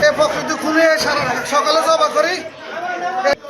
এ প্রকৃত খুনে সারা সকালে জবা করি?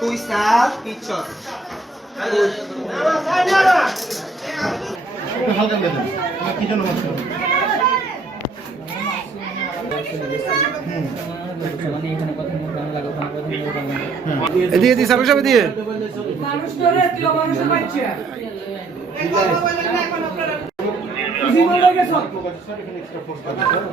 তুই সাপ পিছস এদিকে দিয়ে সামনে সামনে দিয়ে মানুষ ধরে তুই জীবন লেগে সব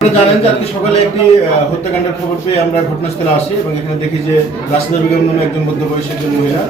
জানেন যে আজকে সকালে একটি হত্যাকাণ্ডের খবর পেয়ে আমরা ঘটনাস্থলে আসি এবং এখানে দেখি যে রাশিদা বেগম নামে একজন মধ্যবয়সী একজন মহিলা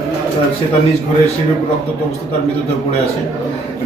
সে তার নিজ ঘরে উপর রক্তাক্ত অবস্থা তার মৃতদেহ পড়ে আছে।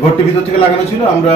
ঘরটি ভিতর থেকে লাগানো ছিল আমরা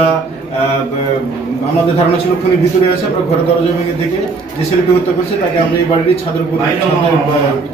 আমাদের ধারণা ছিল খুনি ভিতরে আছে আমরা ঘরে দরজা ভেঙে দেখে যে ছেলেটি হত্যা করছে তাকে আমরা এই বাড়ির ছাদের উপর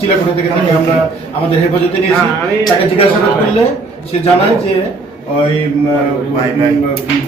চিলাকোঠা থেকে তাকে আমরা আমাদের হেফাজতে নিয়েছি। তাকে জিজ্ঞাসাবাদ করলে সে জানায় যে ওই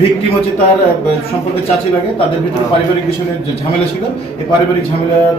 ভিকটিম হচ্ছে তার সম্পর্কে চাচি লাগে। তাদের ভিতরে পারিবারিক বিষয়ে যে ঝামেলা ছিল এই পারিবারিক ঝামেলার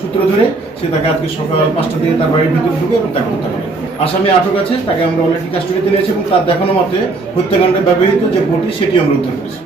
সূত্র ধরে সে তাকে আজকে সকাল পাঁচটা দিকে তার বাড়ির ভিতরে ঢুকে এবং তাকে হত্যা করে। আসামি আটক আছে তাকে আমরা অলরেডি কাস্টডিতে নিয়েছি এবং তার দেখানো মতে হত্যাকাণ্ডে ব্যবহৃত যে বটি সেটি আমরা উদ্ধার করেছি।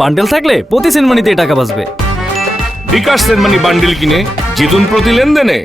বান্ডেল থাকলে প্রতি সেনমানিতে টাকা বাঁচবে। বিকাশ সেনমানি বান্ডেল কিনে জিতুন প্রতি লেনদেনে।